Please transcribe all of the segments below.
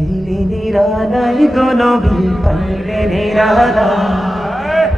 পাইলে নিরালাই গো নবী, পাইলে নিরালাই।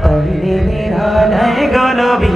পাইলে নিরালাই গো নবী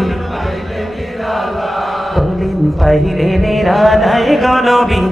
গো নবী।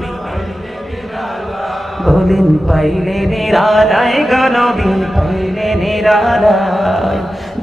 গো নবী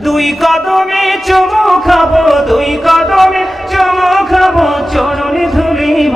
দুই কদমে চুমু খাব, দুই কদমে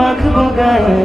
মাখবো গায়ে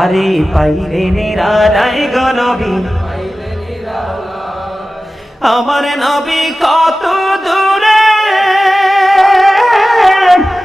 আরে পাইলে নিরালাই গো আমার নবী কত দূরে,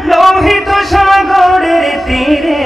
লোহিত সাগরের তীরে।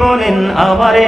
বলেন, আমারে,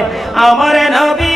আমার নবী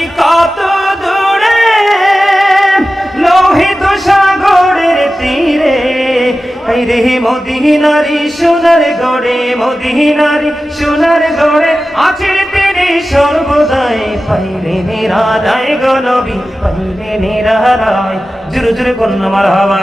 রে মদিনারি সোনার গড়ে, মদিনারি সোনার গড়ে আছের তীরে সর্বদাই। পাইলে নিরালায় গনবি পাইলে নিরালায় জুরু জুরু কন্যা মার হাওয়া?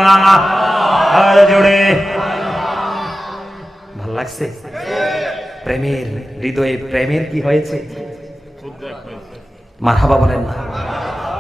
আর জোড়ে। ভালো লাগছে? প্রেমের, হৃদয়ে প্রেমের কি হয়েছে? মার হাবা বলেন না।